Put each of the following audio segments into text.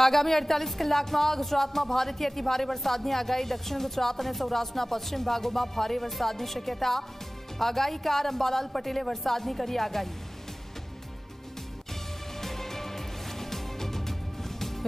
આગામી અડતાલીસ કલાકમાં ગુજરાતમાં ભારેથી અતિભારે વરસાદની આગાહી. દક્ષિણ ગુજરાત અને સૌરાષ્ટ્રના પશ્ચિમ ભાગોમાં ભારે વરસાદની શક્યતા. આગાહીકાર અંબાલાલ પટેલે વરસાદની કરી આગાહી.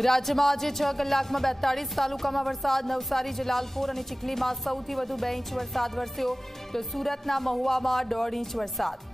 રાજ્યમાં આજે છ કલાકમાં બેતાળીસ તાલુકામાં વરસાદ. નવસારી, જલાલપુર અને ચીખલીમાં સૌથી વધુ બે ઇંચ વરસાદ વરસ્યો. તો સુરતના મહુવામાં દોઢ ઇંચ વરસાદ.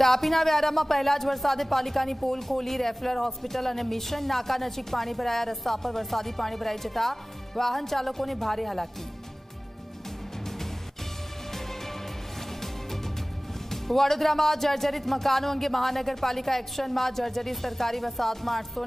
તાપીના વ્યારામાં પહેલા જ વરસાદે પાલિકાની પોલ ખોલી, રેફલર હોસ્પિટલ અને મિશન નાકા નજીક પાણી ભરાયા, રસ્તા પર વરસાદી પાણી ભરાઈ જતા વાહન ચાલકોને ભારે હાલાકી. વડોદરામાં જર્જરિત મકાનો અંગે મહાનગરપાલિકા એક્શનમાં જર્જરિત સરકારી વસાહતમાં આઠસો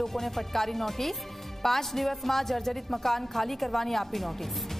લોકોને ફટકારી નોટિસ. પાંચ દિવસમાં જર્જરિત મકાન ખાલી કરવાની આપી નોટિસ.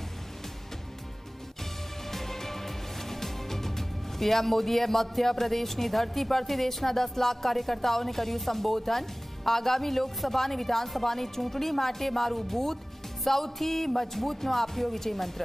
પીએમ મોદીએ મધ્યપ્રદેશની ધરતી પરથી દેશના દસ લાખ કાર્યકર્તાઓને કર્યું સંબોધન. આગામી લોકસભા અને વિધાનસભાની ચૂંટણી માટે મારું બૂથ સૌથી મજબૂતનો આપ્યો વિજય મંત્ર.